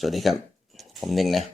สวัสดีครับ ผมเน่งนะ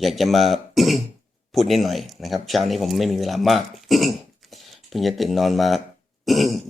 อยากจะมาพูดนิดหน่อยนะครับ เช้านี้ผมไม่มีเวลามาก เพิ่งจะตื่นนอนมา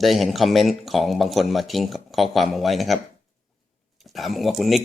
ได้เห็นคอมเมนต์ของบางคนมาทิ้งข้อความเอาไว้นะครับ ถามว่าคุณนิก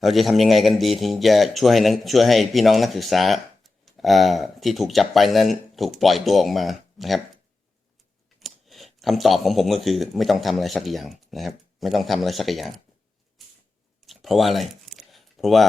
เราจะทำยังไงกันดีถึงจะช่วยให้นักช่วยให้พี่น้องนักศึกษาอ่าที่ถูกจับไปนั้นถูกปล่อยตัวออกมานะครับคำตอบของผมก็คือ ไม่ต้องทำอะไรสักอย่างนะครับ ไม่ต้องทำอะไรสักอย่าง เพราะว่าอะไร เพราะว่า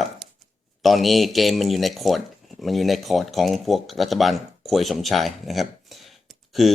ตอนนี้เกมมันอยู่ในโคดมันอยู่ในคอร์ดของพวกรัฐบาลควยสมชายนะครับ คือ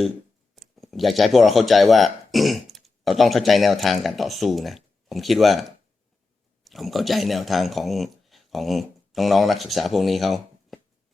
อยากให้พวกเราเข้าใจว่า เราต้องเข้าใจแนวทางการต่อสู้นะ ผมคิดว่า ผมเข้าใจแนวทางของของน้องๆนักศึกษาพวกนี้เขา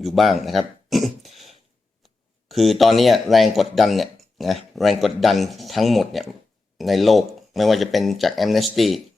อยู่บ้างนะครับ คือตอนนี้แรงกดดันเนี่ยนะแรงกดดันทั้งหมดเนี่ยในโลกไม่ว่าจะเป็นจาก Amnesty เอ่อ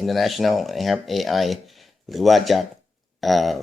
International นะครับ AI หรือว่าจากอ่อ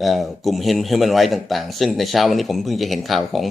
เอ่อกลุ่ม Human Rights ต่างๆ ซึ่งในเช้าวันนี้ผมเพิ่งจะเห็นข่าวของ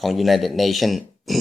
ของ United Nation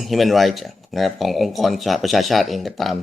Human Rights นะครับขององค์กรสหประชาชาติเองก็ตาม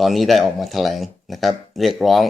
ตอนนี้ได้ออกมาแถลงนะครับ เรียกร้อง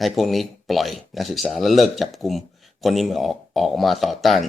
ให้พวกนี้ปล่อยนักศึกษาและเลิกจับกลุ่มคนนี้มาออกออกมาต่อต้าน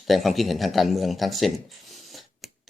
แสดงความคิดเห็นทางการเมืองทั้งสิ้น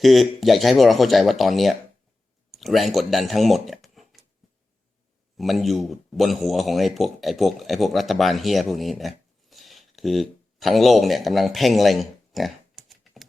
คืออยากให้พวกเราเข้าใจว่าตอนนี้แรงกดดันทั้งหมดเนี่ย มันอยู่บนหัวของไอ้พวกไอ้พวกไอ้พวกรัฐบาลเฮียพวกนี้นะคือทั้งโลกเนี่ยกำลังเพ่งเล็งนะ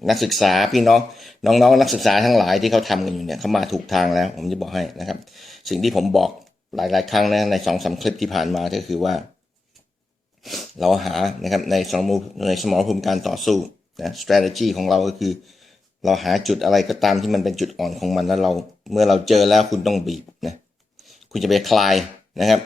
นักศึกษาพี่น้องน้องๆนักศึกษาทั้งหลายที่เขาทำกันอยู่เนี่ยเขามาถูกทางแล้ว ผมจะบอกให้นะครับ สิ่งที่ผมบอกหลาย ๆ ครั้งนะในสองสามคลิปที่ผ่านมาก็คือว่า เราหานะครับในสมรภูมิในสมรภูมิการต่อสู้นะ strategy ของเราก็คือ เราหาจุดอะไรก็ตามที่มันเป็นจุดอ่อนของมันแล้วเรา เมื่อเราเจอแล้วคุณต้องบีบนะ คุณจะไปคลายนะครับ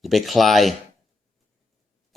อย่าไปคลาย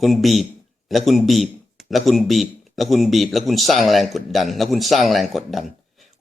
คุณบีบ แล้วคุณบีบ แล้วคุณบีบ แล้วคุณบีบ แล้วคุณสร้างแรงกดดัน แล้วคุณสร้างแรงกดดัน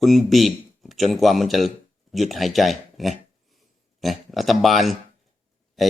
คุณบีบจนกว่ามันจะหยุดหายใจนะนะรัฐบาลไอ้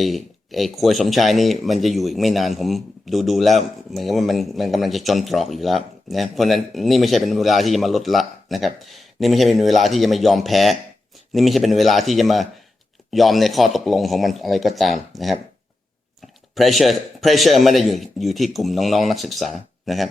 ไอ้ควยสมชายนี่มันจะอยู่อีกไม่นานผมดูดูแล้วเหมือนกับว่ามันมันกำลังจะจนตรอกอยู่แล้วนะเพราะฉะนั้นนี่ไม่ใช่เป็นเวลาที่จะมาลดละนะครับ นี่ไม่ใช่เป็นเวลาที่จะมายอมแพ้ นี่ไม่ใช่เป็นเวลาที่จะมา ยอมในข้อตกลงของมันอะไรก็ตามนะครับ pressure pressure ไม่ได้อยู่อยู่ที่กลุ่มน้องๆ นักศึกษานะครับ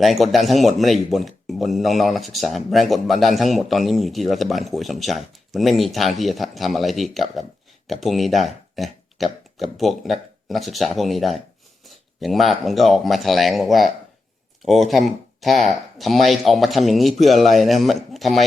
แรงกดดันทั้งหมดไม่ได้อยู่บนบนน้องๆ นักศึกษา แรงกดดันทั้งหมดตอนนี้มันอยู่ที่รัฐบาลขวยสมชาย มันไม่มีทางที่จะทำทำอะไรที่กับกับกับพวกนี้ได้นะกับกับพวกนักนักศึกษาพวกนี้ได้ อย่างมากมันก็ออกมาแถลงบอกว่า โอ้ทำถ้าทำไมออกมาทำอย่างนี้เพื่ออะไรนะไม่ทำไม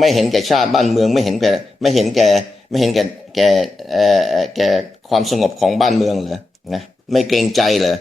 ไม่เห็นแก่ชาติบ้านเมืองไม่เห็นแก่ไม่เห็นแก่ ไม่เห็นแก่แก่เอ่อแก่ความสงบของบ้านเมืองเหรอนะไม่เกรงใจเหรอ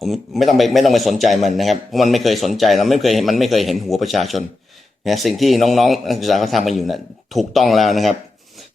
ผมไม่ต้องไปไม่ต้องไปสนใจมันนะครับเพราะมันไม่เคยสนใจแล้วไม่เคยมันไม่เคยเห็นหัวประชาชนนะสิ่งที่น้องๆนักศึกษาเขาทำกันอยู่นะถูกต้องแล้วนะครับ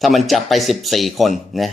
ถ้ามันจับไปสิบสี่คนนะ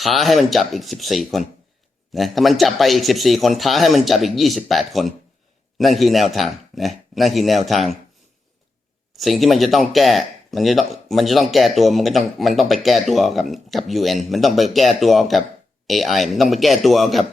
ท้าให้มันจับอีกสิบสี่คนนะถ้ามันจับไปอีกสิบสี่คนท้าให้มันจับอีกยี่สิบแปดคน นั่นคือแนวทางนะนั่นคือแนวทาง สิ่งที่มันจะต้องแก้ มันจะต้องมันจะต้องแก้ตัวมันก็ต้องมันต้องไปแก้ตัวกับกับ UN มันต้องไปแก้ตัวกับ AI มันต้องไปแก้ตัวกับ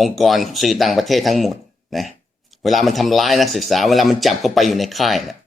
องค์กรสื่อต่างประเทศทั้งหมดนะเวลามันทำร้ายนักศึกษา เวลามันจับเข้าไปอยู่ในค่ายนะ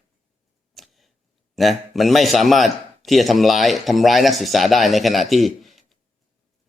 นะมันไม่สามารถที่จะทำร้ายทำร้ายนักศึกษาได้ในขณะที่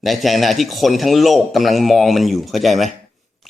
ในขณะที่คนทั้งโลกกำลังมองมันอยู่เข้าใจไหม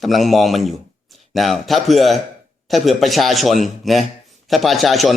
กำลังมองมันอยู่นะถ้าเผื่อถ้าเผื่อประชาชนนะถ้าประชาชน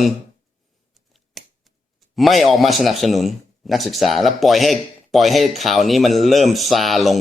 ไม่ออกมาสนับสนุนนักศึกษา แล้วปล่อยให้ปล่อยให้ข่าวนี้มันเริ่มซาลง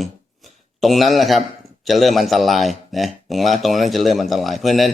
ตรงนั้นแหละครับ จะเริ่มอันตรายนะตรงนั้นตรงนั้นจะเริ่มอันตราย เพราะฉะนั้น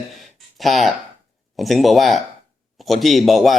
ถ้าผมถึงบอกว่าคนที่บอกว่า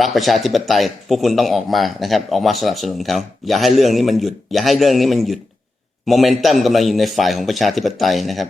รักประชาธิปไตย พวกคุณต้องออกมานะครับ ออกมาสนับสนุนเขาอย่าให้เรื่องนี้มันหยุด อย่าให้เรื่องนี้มันหยุดโมเมนตัมกำลังอยู่ในฝ่ายของประชาธิปไตยนะครับ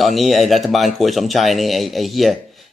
ตอนนี้ไอ้รัฐบาลควยสมชายนี่ไอ้ไอ้เฮีย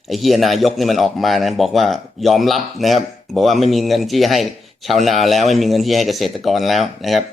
ไอ้เฮียนายกนี่มันออกมานะ บอกว่ายอมรับนะครับ บอกว่าไม่มีเงินที่ให้ชาวนาแล้วไม่มีเงินที่ให้เกษตรกรแล้วนะครับ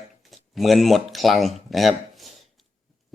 เงินหมดคลังนะครับ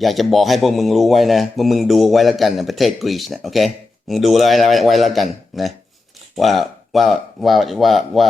อยากจะบอกให้พวกมึงรู้ไว้นะพวกมึงดูไว้แล้วกันนะประเทศกรีซนะโอเคมึงดูไว้ไว้แล้วกันนะ ว่าว่าว่าว่าว่า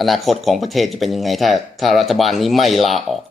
อนาคตของประเทศจะเป็นยังไง ถ้าถ้ารัฐบาลนี้ไม่ลาออก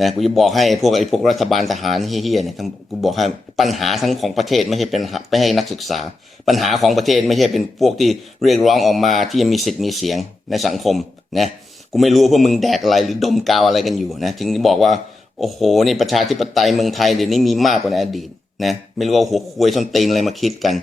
นะกูจะบอกให้พวกไอ้พวกรัฐบาลทหารเฮี้ยๆเนี่ยกูบอกให้ปัญหาทั้งของประเทศไม่ใช่เป็นไม่ให้นักศึกษา ปัญหาของประเทศไม่ใช่เป็นพวกที่เรียกร้องออกมาที่จะมีสิทธิ์มีเสียงในสังคมนะกูไม่รู้พวกมึงแดกอะไรหรือดมกาวอะไรกันอยู่นะถึงบอกว่าโอ้โหนี่ประชาธิปไตยเมืองไทยเดี๋ยวนี้มีมากกว่าในอดีตนะไม่รู้ว่าหัวคุยส้นตีนอะไรมาคิดกัน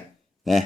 นะ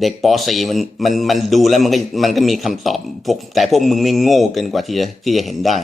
เด็กป .4 มันมันมันดูแล้วมันก็มันก็มีคำตอบพวกแต่พวกมึงนี่โง่เกินกว่าที่จะที่จะเห็นได้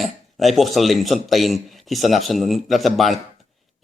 นะ แล้วไอ้พวกสลิมส้นตีนที่สนับสนุนรัฐบาล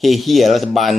เฮี้ยรัฐบาล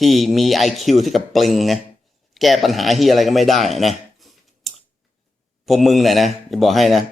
ที่มีไอคิวที่กับปลิงนะแก้ปัญหาเฮียอะไรก็ไม่ได้นะพวกมึงเนี่ยนะจะบอกให้นะ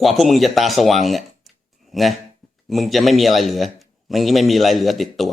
กว่าพวกมึงจะตาสว่างเนี่ย นะ มึงจะไม่มีอะไรเหลือมึงจะไม่มีอะไรเหลือติดตัว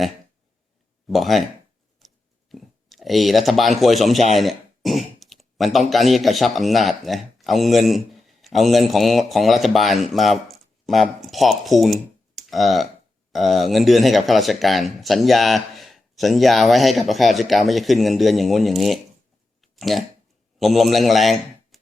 นะ บอกให้ไอ้รัฐบาลควยสมชายเนี่ย มันต้องการที่จะกระชับอำนาจนะเอาเงิน เอาเงินของของรัฐบาลมามาพอกพูนเอ่อเอ่อเงินเดือนให้กับข้าราชการ สัญญาสัญญาไว้ให้กับข้าราชการไม่จะขึ้นเงินเดือนอย่างงู้นอย่างนี้นะลมลมแรงแรง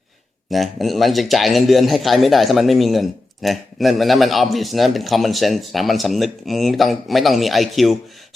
ๆนะมันมันจะจ่ายเงินเดือนให้ใครไม่ได้ ถ้ามันไม่มีเงินนะนั่นนั่นมัน obvious นะเป็น common sense สามัญสำนึกไม่ต้องไม่ต้องมี IQ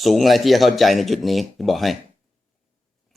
สูงอะไรที่จะเข้าใจในจุดนี้บอกให้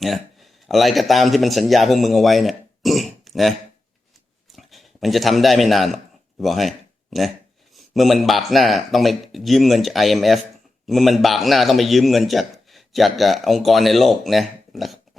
นะอะไรก็ตามที่มันสัญญาพวกมึงเอาไว้เนี่ยนะ มันจะทำได้ไม่นานหรอกบอกให้นะเมื่อมันบากหน้าต้องไปยืมเงินจาก IMF เมื่อมันบากหน้าต้องไปยืมเงินจากจากองค์กรในโลกนะ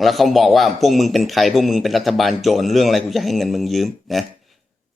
แล้วเขาบอกว่าพวกมึงเป็นใครพวกมึงเป็นรัฐบาลโจรเรื่องอะไรกูจะให้เงินมึงยืมนะ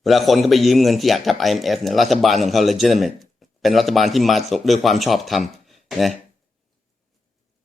เวลาคนก็ไปยืมเงินที่อยากกับ IMF เนี่ยรัฐบาลของเขา legitimate เป็นรัฐบาลที่มาด้วยความชอบธรรมนะ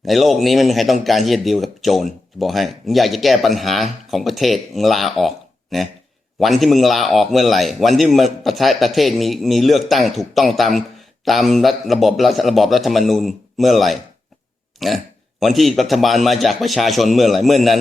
ในโลกนี้ไม่มีใครต้องการที่จะดีลกับโจรบอกให้อยากจะแก้ปัญหาของประเทศลาออกนะ วันที่มึงลาออกเมื่อไหร่ วันที่มันประเทศประเทศมีมีเลือกตั้งถูกต้องตามตามรัฐระบบรัฐระบบรัฐธรรมนูญเมื่อไหร่นะวันที่รัฐบาลมาจากประชาชนเมื่อไหร่ เมื่อนั้น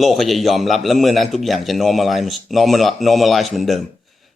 โลกเขาจะยอมรับ และเมื่อนั้นทุกอย่างจะ normalize normalize normalize เหมือนเดิม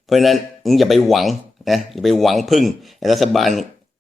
เพราะฉะนั้นอย่าไปหวังนะอย่าไปหวังพึ่งรัฐบาล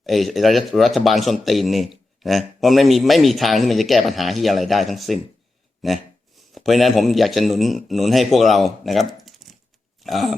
ไอ้รัฐรัฐบาลสนตีนนี่นะเพราะไม่มีไม่มีทางที่มันจะแก้ปัญหาที่อะไรได้ทั้งสิ้นนะเพราะฉะนั้นผมอยากจะหนุนหนุนให้พวกเรานะครับ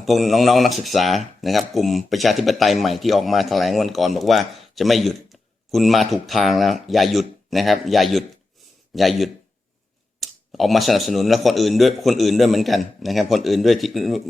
พวกน้องๆนักศึกษานะครับ กลุ่มประชาธิปไตยใหม่ที่ออกมาแถลงวันก่อนบอกว่าจะไม่หยุดคุณมาถูกทางแล้ว อย่าหยุดนะครับ อย่าหยุด อย่าหยุด ออกมาสนับสนุนและคนอื่นด้วยคนอื่นด้วยเหมือนกันนะครับ คนอื่นด้วย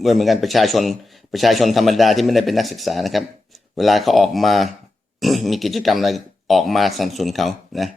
ด้วยเหมือนกันประชาชน ประชาชนธรรมดาที่ไม่ได้เป็นนักศึกษานะครับ เวลาเขาออกมามีกิจกรรมอะไรออกมาสนับสนุนเขานะ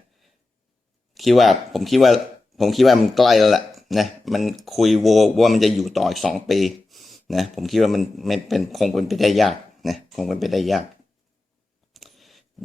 คิดว่าผมคิดว่า ผมคิดว่ามันใกล้แล้วแหละนะมันคุยโวว่ามันจะอยู่ต่ออีกสองปี นะผมคิดว่ามันไม่เป็นคงเป็นไปได้ยากนะคงเป็นไปได้ยาก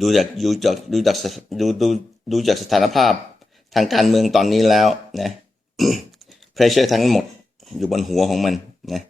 ดูจากดูจากดูจากดูดูดูจากสถานภาพทางการเมืองตอนนี้แล้วนะ pressure ทั้งหมดอยู่บนหัวของมันนะ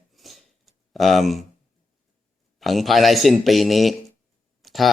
ผังภายในสิ้นปีนี้ ถ้า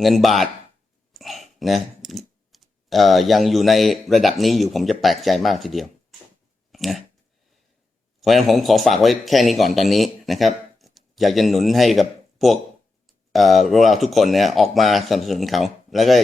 เงินบาทนะยังอยู่ในระดับนี้อยู่ผมจะแปลกใจมากทีเดียวนะ เพราะฉะนั้นผมขอฝากไว้แค่นี้ก่อนตอนนี้นะครับ อยากจะหนุนให้กับพวกเราทุกคนเนี่ยออกมาสนับสนุนเขา แล้วก็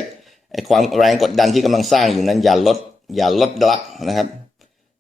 ไอ้ความแรงกดดันที่กำลังสร้างอยู่นั้นอย่าลดอย่าลดละนะครับ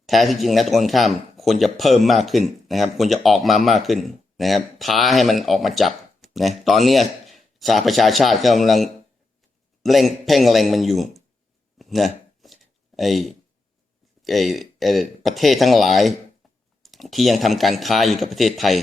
แท้ที่จริงแล้วตรงกันข้ามควรจะเพิ่มมากขึ้นนะครับ ควรจะออกมามากขึ้นนะครับ ท้าให้มันออกมาจับนะตอนเนี้สหประชาชาติกำลังเร่งเพ่งเล็งมันอยู่นะไอไอไอประเทศทั้งหลาย ที่ยังทำการค้าอยู่กับประเทศไทย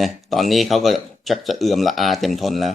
นะตอนนี้เขาก็ชักจะเอื่อมละอาเต็มทนแล้ว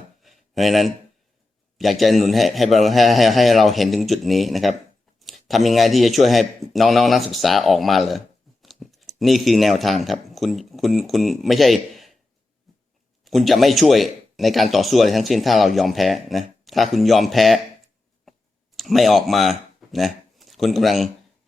เพราะฉะนั้นอยากจะหนุนให้ให้เราให้ให้ให้เราเห็นถึงจุดนี้นะครับทำยังไงที่จะช่วยให้น้องๆนักศึกษาออกมาเลยนี่คือแนวทางครับ คุณคุณคุณไม่ใช่ คุณจะไม่ช่วยในการต่อสู้อะไรทั้งสิ้นถ้าเรายอมแพ้นะถ้าคุณยอมแพ้ไม่ออกมานะคุณกำลัง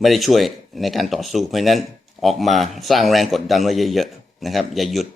ไม่ได้ช่วยในการต่อสู้เพราะฉะนั้น ออกมาสร้างแรงกดดันไว้เยอะๆนะครับ อย่าหยุด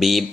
บีบ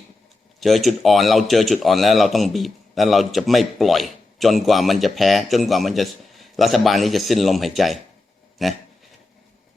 เจอจุดอ่อน เราเจอจุดอ่อนแล้วเราต้องบีบ แล้วเราจะไม่ปล่อย จนกว่ามันจะแพ้ จนกว่ามันจะรัฐบาลนี้จะสิ้นลมหายใจนะ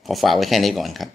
ขอฝากไว้แค่นี้ก่อนครับ